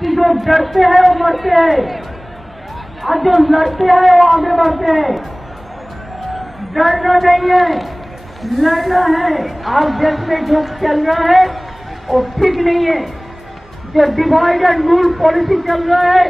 कि जो डरते हैं वो मरते हैं। और जो लड़ते हैं वो आगे बढ़ते हैं। डरना नहीं है लड़ना है। आज देश में जो चल रहा है वो ठीक नहीं है। जो डिवाइड एंड रूल पॉलिसी चल रहा है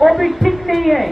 वो भी ठीक नहीं है।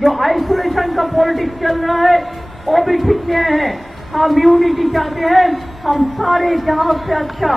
जो आइसोलेशन का पॉलिटिक्स चल रहा है वो भी ठीक नहीं है। हम यूनिटी चाहते हैं हम सारे जहाँ से अच्छा।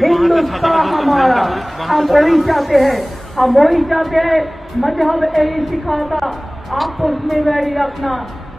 हिंदुस्तान हमारा हम वही चाहते हैं। हम वही चाहते हैं मज़हब यही सिखाता आपको उसमें वैरी रखना।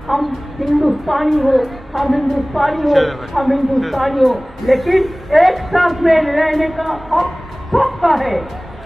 हम हिंदुस्तानी हो हम हिंदुस्तानी हो हम हिंदुस्तानी हो। लेकिन एक साथ में रहने का हक सबका है।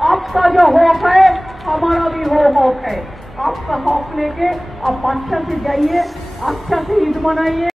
आपका जो हक है हमारा भी वो हक है। आपका हक लेके आप अच्छा से जाइए अच्छा से ईद मनाइए।